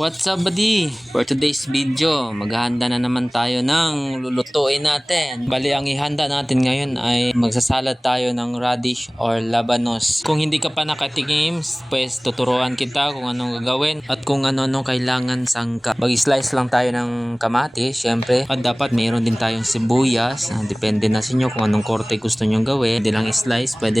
What's up buddy? For today's video, maghahanda na naman tayo ng lulutuin natin. Bali, ang ihanda natin ngayon ay magsasalad tayo ng radish or labanos. Kung hindi ka pa nakatingin, pues tuturuan kita kung anong gagawin at kung ano-ano kailangan sangka. Mag-slice lang tayo ng kamatis, syempre. At dapat mayroon din tayong sibuyas. Ah, depende na sa inyo kung anong korte gusto nyo gawin. Pwede lang slice, pwede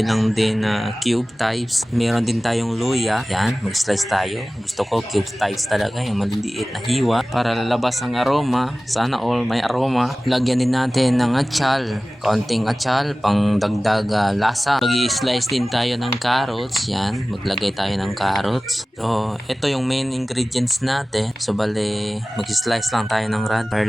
lang din na cube types. Meron din tayong luya. Yan, mag-slice tayo. Gusto ko cube types talaga, yung maliliit na hiwa para lalabas ang aroma. Sana all may aroma. Lagyan din natin ng atsal. Konting atsal, pang dagdag ah, lasa. Mag-slice din tayo ng carrots. Yan, maglagay tayo ng carrots. So, ito yung main ingredients natin. So, bale, mag-slice lang tayo ng rad or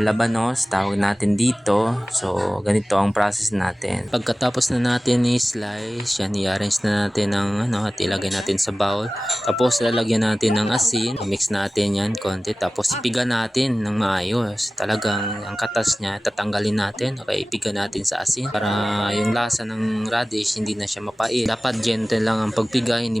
labanos. Tawag natin dito. So, ganito ang process natin. Pagkatapos na natin i-slice, yan, i-arrange na natin ng ano, at ilagay natin sa bowl. Tapos, lalagyan natin ng asin. Mix natin yan konti. Tapos, ipiga natin ng maayos. Talagang, ang katas niya, tatanggalin natin. Okay, ipiga natin sa asin. Para yung lasa ng radish, hindi na siya mapait. Dapat gentle lang ang pagpiga, hindi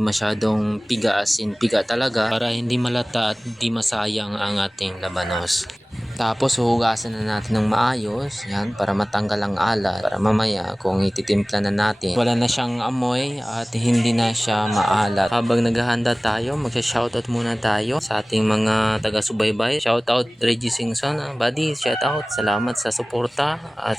masyadong piga asin. Piga talaga para hindi malata at hindi masayang ang ating labanos. Tapos huhugasan na natin ng maayos, yan, para matanggal ang alat. Para mamaya kung ititimpla na natin, wala na siyang amoy at hindi na siya maalat. Habang naghahanda tayo, magsha-shoutout muna tayo sa ating mga taga-subaybay. Shoutout Reggie Singson, ah, buddy, shoutout. Salamat sa suporta at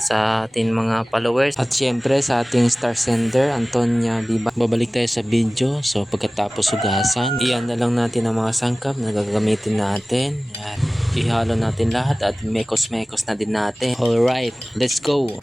sa ating mga followers. At syempre sa ating star sender, Antonia Biba. Babalik tayo sa video. So pagkatapos hugasan, iyan na lang natin ang mga sangkap na gagamitin natin. Yan. Ihalo natin lahat at mekos-mekos na din natin. Alright, let's go!